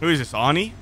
Who is this, Arnie?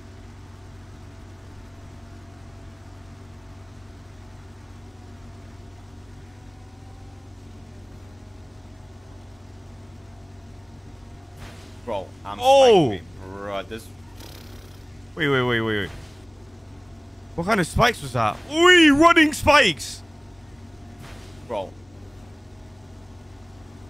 Bro, I'm Oh! bro. This Wait, wait, wait, wait, wait. What kind of spikes was that? Oi, running spikes! bro.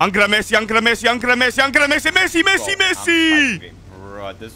Ankara Messi, ancora Messi, ancora Messi, ancora Messi, Messi, bro, Messi, I'm Messi! spiking, Bro, this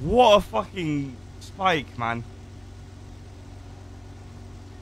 What a fucking spike, man.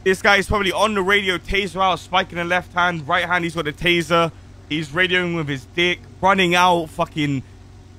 This guy is probably on the radio, taser out, spike in the left hand, right hand, he's got the taser. He's radioing with his dick, running out, fucking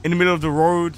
in the middle of the road.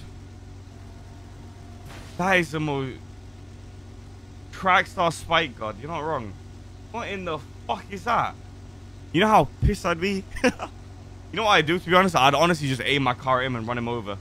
That is the most track star spike god. You're not wrong. What in the fuck is that? You know how pissed I'd be? you know what I'd do, to be honest? I'd honestly just aim my car at him and run him over.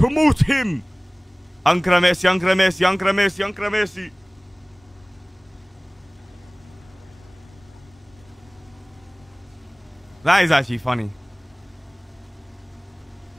Promote him! Ankara Messi, ancora Messi, ancora Messi, ancora Messi. That is actually funny.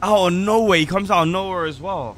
Out of nowhere, he comes out of nowhere as well.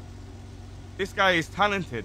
This guy is talented.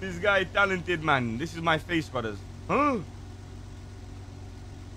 This guy talented, man. This is my face, brothers. Huh?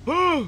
Huh?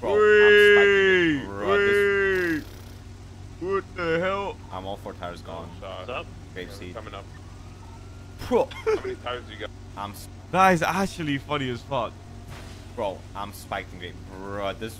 Bro, I'm spiking, Wait, bro. This wait. What the hell? I'm all four tires gone. What's up? Grapeseed. Coming up. Bro, How many tires do you got? I'm that is actually funny as fuck. bro. I'm spiking grape, bro. This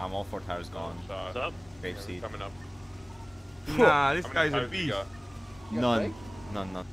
I'm all four tires gone. What's up? Grapeseed. Coming up. Nah, this guy's a beast. got? None. None. None.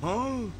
Huh?